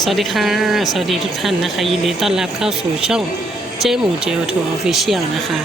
สวัสดีค่ะ สวัสดีทุกท่านนะคะ ยินดีต้อนรับเข้าสู่ช่องเจหมูเจลทัวร์ออฟฟิเชียลนะคะ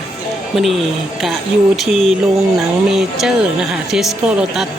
มื่อนี้กะยูทีโรงหนังเมเจอร์นะคะเทสโก้โ t ตัส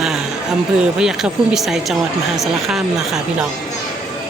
อ่าอำเภอพยัคฆพุ่มพิสัยจังหวัดมหาสารคามนะคะพี่น้อง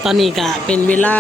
ตอนนี้กะเป็นเวลา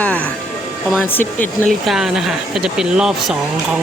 ประมาณ 11นาฬิกานะคะ ก็จะเป็นรอบ 2 ของ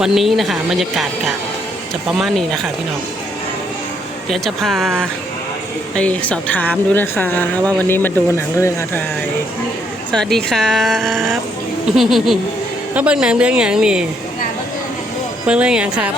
วันนี้นะคะบรรยากาศกะจะประมาณนี้นะคะพี่น้อง เดี๋ยวจะพา ไปสอบถามดูนะคะ ว่าวันนี้มาดูหนังเรื่องอะไร สวัสดีครับมาเบิ่งหนังเรื่องอย่างนี่เบิ่งเรื่องอย่างครับ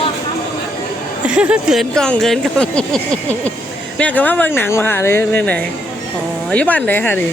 เขินกล้องเขินกล้องแม่ก็มาเบิ่งหนังมาค่ะเรื่องเรื่องไหนอ๋ออยู่บ้านไหนค่ะดิ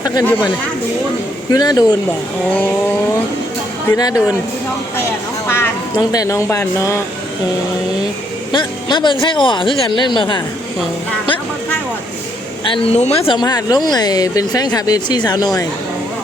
ถ้าเกินอยู่บ้านไหนอยู่หน้าดูนบอกอ๋ออยู่หน้าดูนน้องแต่น้องปานน้องแต่น้องบ้านเนาะอืม มามาเบิ่งไข่อ่อคือกันเล่นมาค่ะอืมหลานมาเขาคนไข้หวัดอันหนูมาสัมภาษณ์ลงไงเป็นแฟนคลับเอซี่สาวน้อย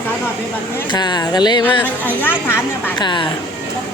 สาวหน่อยเป็นบันเทิงค่ะกันเลยมาไอ้ย่าถามเนี่ยบัดค่ะ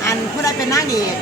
อันผู้ใดเป็นนางเอก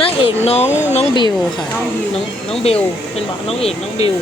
นางเอกน้องน้องบิวค่ะน้องบิวน้องน้องบิวเป็นบอกน้องเอกน้องบิว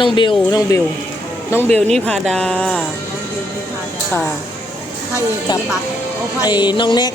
น้องบิวน้องบิวน้องบิวนิพาดาน้องบิวนิพาดาค่ะ พระเอกกับบักโอ้พระไอ้เอกน้องแน็ก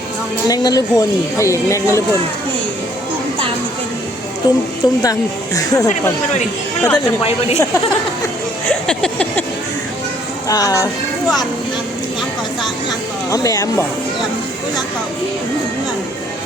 แน็กนฤพลพระเอกแน็กนฤพล ที่ตุ้มตามเป็น ตุ้มตุ้มตามไม่ได้เบิ่งมาด้วยดิมันหลอกจะไว้บ่ดิอ่าอันนั้นผู้อันอันยังก่อสร้างยังก่อน้องแบมบอกแอมผู้ยังก่อเงื่อน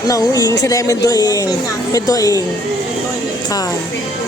น้องหญิงแสดงเป็นตัวเอง เป็นตัวเองเป็นตัวเอกค่ะ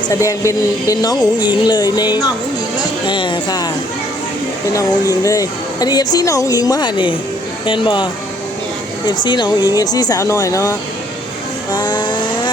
แสดงเป็นเป็นน้องอุ๋งหญิงเลยในน้องผู้หญิงเลยอ่าค่ะ เป็นน้องอุ๋งหญิงเลย อันนี้เอฟซีน้องอุ๋งหญิงมาค่ะนี่แมนบอแม่เอฟซีน้องอุ๋งหญิงเอฟซีสาวหน่อยเนาะมา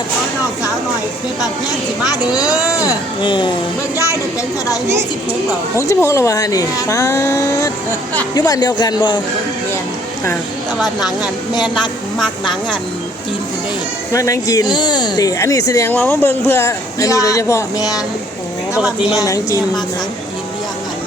ดขอน้องสาวหน่อยเป็นบันแท่งสิมาเด้อเออเบิ่งย่ายนี่เป็นเท่าใดหกสิบหกเหรอหกสิบหกแล้ววะนี่มาดอยู่บ้านเดียวกันบ่แม่นค่ะแต่ว่าหนังอันแม่นักมักหนังอันจีนคุณได้ มาหนังจีนเออ ติอันนี้แสดงว่ามาเบิ่งเพื่ออันนี้โดยเฉพาะ แมนอ๋อปกติมักหนังจีนมักหนังจีนเรียงอัน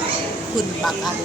คุณบักอัน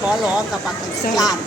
ขอล้อกับบักอันจาน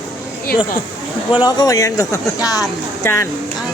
บัวล้อก็ว่าหยังก่อนจาน จานอ๋อ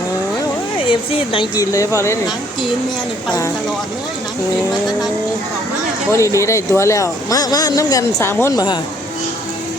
เอฟซีหนังจีนเลยพอเล่นหนี่นังจีนแม่นี่ไปตลอดเลยหนังจีนมาแต่หนังจีนเข้ามาโบดีดีได้ตัวแล้ว มามาน้ำกันสามคนป่ะค่ะ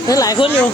เฮ้ยหลายคนอยู่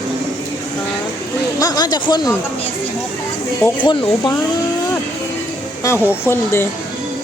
มามาจากคนก็เมียสี่หกคนหกคนโอ้บ้าดมาหกคนเด้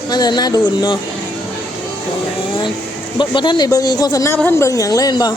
มาแต่หน้าดูนเนาะอ๋อบ่บ่ท่านได้เบิ่งโฆษณาบ่ท่านเบิ่งหยังเล่นบ่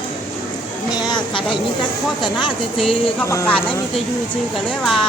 แม่ก็ได้มีแต่โฆษณาซื่อๆเขาประกาศให้มีแต่อยู่ซื่อก็เลยว่า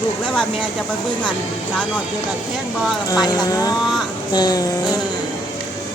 ลูกเลยว่าแม่จะไปเบิ่งอันสาวน้อยเพื่อกันแท่งบ่ไปละเนาะเอเออ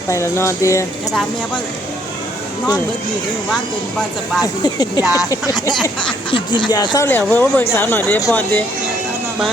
ไปแล้วเนอนเดียกระดาษแม่ว่านอนเบิดอยู่ในหมู่บ้านเป็นบ้านสบายเป็นกินยากินยาเศร้าแล้วเพิ่นว่าเบิ่งสาวหน่อยเด้พอดีมา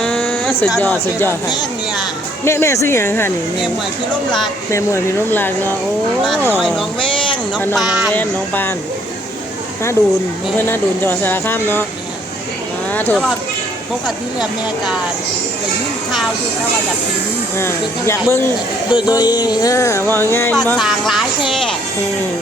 สุดยอดสุดยอดค่ะ แม่เนี่ยแม่แม่ซื้อหยังค่ะนี่แม่แม่หมวยพี่ล้มรักแม่มวยพี่น้มลางเนาะโอ้บ้านน้อยน้องแว้งน้องน้อยปานแว่นน้องปาน หน้าดูนเพื่อนหน้าดูนจังหวัดสารคามเนาะมาถูแต่ก ว่าปกติแล้วแม่ก็จะยื่นข่าวอยู่แต่ว่าอยากกินอ่าเป็นจังอยากเบิ่งด้วยตัวเองเออว่าง่ายว่าบ่สร้างหลายแท้อืม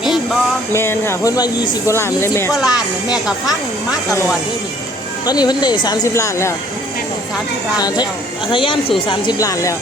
แม่นบ่แม่นค่ะเพิ่นว่า 20กว่าล้านยี่เลยสิบแม่กว่าล้านเนี่ยแม่ก็ฟังมาตลอดเลยนี่ตอนนี้เพิ่นได้ 30 ล้านแล้วสามสิบล้าอ่านทะแล้วทะยานสู่ 30 ล้านแล้ว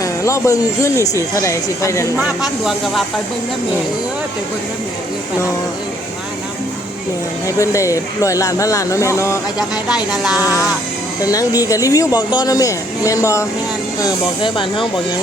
อ่ารอเบิ่งขึ้นนี่สิเท่าใดสิไปอันเดือนมาพันดวงก็ว่าไปเบิ่งน้ำแม่เอ้ยไปเบิ่งน้ำแม่เอ้ยไปนำเอ้ยมาน้ำแม่นให้เพิ่นได้ร้อยล้านพันล้านเนาะแม่เนาะก็อยากให้ได้นั่นล่ะแต่หนังดีก็รีวิวบอกต่อนะแม่แม่นบ่แม่นเออบอกใช้บ้านเฮาบอกหยัง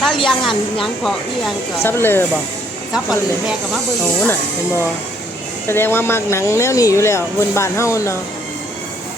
ถ้าเลี้ยงอันหยังเกาะเลี้ยงก็ซับเลยบอกซับปะเลยแม่ก็มาเบิ่งโอ้น่ะเห็นบ่แสดงว่ามักหนังแนวนี้อยู่แล้วบนบ้านเฮาเนาะ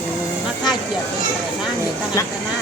อืมมาค่ายเกียรติเป็นแต่หน้าเห็นตั้งหน้าแต่หน้า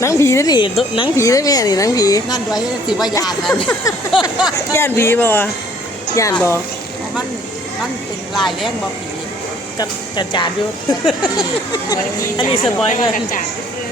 หนังผีได้ดิหนังผีได้แม่นี่หนังผีนั่นด้วยสิว่ายานนั่นย่านผีบ่ย่านบ่มัน มันเป็นลายแรงบ่ผีกับกระจาดอยู่ อันนี้สปอยล์กัน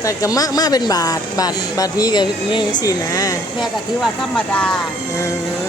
แต่ก็มามาเป็นบาทบาทบาทผีก็มีจังซี่นะแม่ก็ถือว่าธรรมดาเออ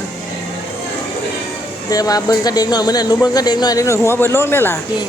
แต่ว่าเบิ่งกับเด็กน้อยมื้อนั้นหนูเบิ่งกับเด็กน้อยเด็กน้อยหัวเบิดโลกได้ล่ะที่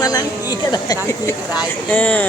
มานั่งผีก็ได้นั่งผีก็ได้เออ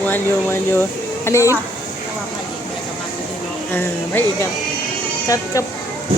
มวนอยู่มวนอยู่อันนี้แต่ว่าแต่ว่าพระเอกแม่ก็มักอยู่ด้วยเนาะอ่าพระเอกกับกับกับ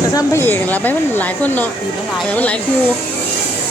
กับทำพระเอกละไปมันหลายคนเนาะตีมันหลายเออมันหลายครู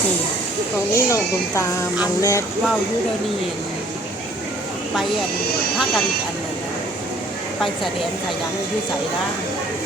นี่ตรงนี้น้องตุมตามน้องแนทเว้าอยู่เดี๋ยวนี้ไปอันถ้ากันอันนั้นน่ะไปแสดงขยังอยู่ใส่ละ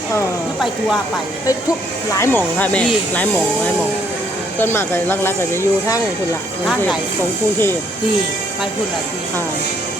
เออหรือไปทัวร์ไป ไปทุกหลายหม่องค่ะแม่ดีหลายหม่องหลายหม่องไปต้นมากก็หลักๆก็จะอยู่ทางคุณละทางไหนของกรุงเทพดีไปพุ่นละดีค่ะ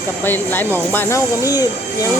กับไปหลายหมองบ้านเฮาก็มีหยัง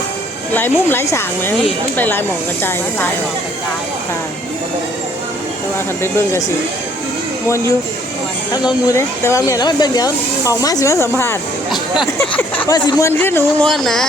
หลายมุมหลายฉากไหมมันไปหลายหมองกระจายกระหลาจายยหลอกกระจายค่ะแต่ว่าคันไปเบิ่งก็สิ ม่วนอยู่ถ้าเราดูเด้แต่ว่าแม่แล้วมันเบิ่งเดี๋ยวออกมาสิมาสัมภาษณ์ว่าสิม่วนคือหนูม่วนนะ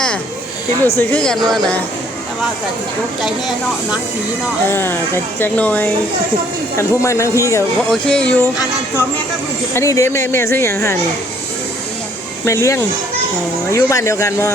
ที่รู้สึกคือกันว่านะแต่ว่าก็สิตกใจแน่เนาะหนังผีเนาะเออก็จักหน่อยกันผู้มักหนังผีก็โอเคอยู่อันนั้นสองแม่ก็เพิ่งสิอันนี้เด้แม่แม่ซื้อหยังค่ะนี่แม่เลี้ยงอ๋ออยู่บ้านเดียวกันบ่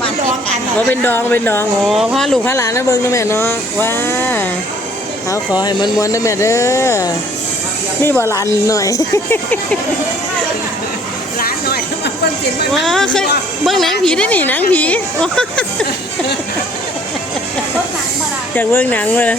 บ้านดองกันว่าเป็นดองเป็นดองอ๋อพาลูกพาหลานนะเบิ่งนะแม่เนาะว่าเอาขอให้มันมวนนะแม่เด้อ มีบ่หลานหน่อย ร้านหน่อยมาเพิ่นสิมาว้าเคยเบิ่งหนังผีได้นี่หนังผีอยากเบิ่งหนังเลย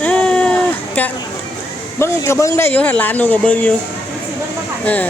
เออกะเบิ่งก็เบิ่งได้อยู่ถ้าหลานหนูก็เบิ่งอยู่เออ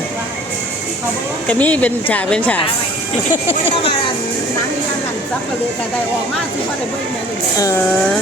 ก็มีเป็นฉากเป็นฉากถ้ามาหนังนี่หันซับกระดูกก็ได้ออกมาสิบ่ได้เบิ่งแม่นี่เออ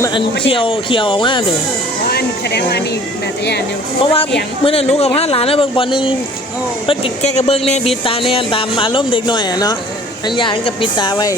มันอันเคียวเคียวออกมาเด้อเพราะอั นแสดงว่านี่แบบจะยานเนี่ยเพราะว่าเสียงเมื่อนั้นหนูกับพาหลานนะเบิ่งปอหนึงโอ้เพิ่นก็แกก็เบิ่งแน่บีบตาแน่ตามอารมณ์เด็กน้อยอะเนาะอันยางก็ปิดตาไว้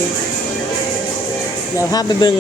เดี๋ยวพาไปเบิ่ง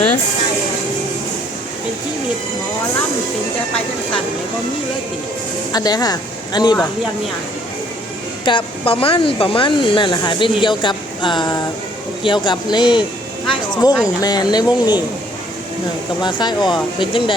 ฮะเป็นชีวิตหมอลำเป็นแต่ไปจังซั่นแม่บ่มีเลยติอันไหนค่ะ อันนี้บ่เรียงเนี่ยกับประมาณประมาณนั่นแหละค่ะเป็นเกี่ยวกับอ่าเกี่ยวกับใน ให้ออกวงให้หยังแมนในวงนี้เออ กับว่าค่ายออกเป็นจังใด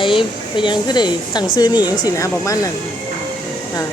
เป็นหยังคือได้ตั้งชื่อนี่จังซี่นะประมาณนั้นอ่า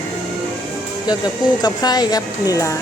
เกี่ยวกับคู่กับค่ายกับนี่ล่ะ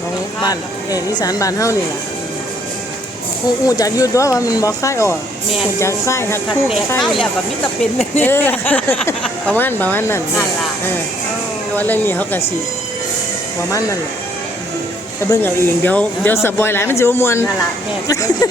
ของบ้านเอออีสานบ้านเฮานี่ล่ะฮู้ฮู้จักอยู่ตัวว่ามันบ่ค่ายออกแม่ฮู้จักค่ายหักคันคู่แต่กับค่าค่ายยแล้วก็มีแต่เป็นแม่เออประมาณประมาณนั้นนั่นล่ะเออแต่ว่าเรื่องนี้เขาก็สิประมาณนั้นแหละแต่ เบิ่งเอาเองเดี๋ยวเดี๋ยวสปอยหลายมันสิบ่ม่วนนั่นล่ะแม่ก็ดี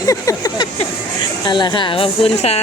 อันละค่ะขอบคุณค่ะ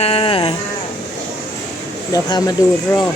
เดี๋ยวพามาดูรอบ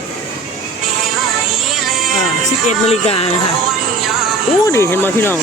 อ่า11นาฬิกานะคะอู้ดิเห็นไหมพี่น้อง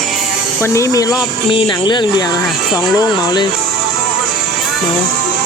วันนี้มีรอบมีหนังเรื่องเดียวนะคะสองโรงเหมาเลยเหมา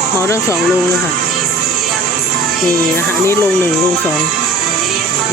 เหมาทั้งสองโรงเลยค่ะนี่นะคะอันนี้โรงหนึ่งโรงสอง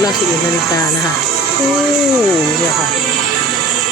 รอบ11นาฬิกานะคะอู้เนี่ยค่ะอั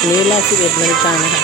นี้รอบ11นาฬิกานะคะ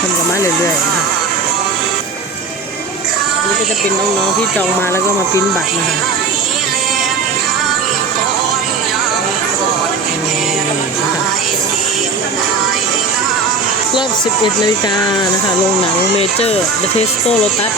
ทำกันมาเรื่อยๆนะคะนนี้ก็จะเป็นน้องๆที่จองมาแล้วก็มาปริ้นบัตรนะคะรอบ 11นาฬิกานะคะ โรงหนังเมเจอร์เดอะเทสโตโ o ตัส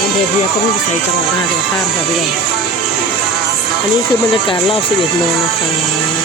อำเภอเพียก็ไม่ใส่จังหวัดมหาสารคามค่ะพี่น้อง อันนี้คือบรรยากาศรอบ 11โมงนะคะ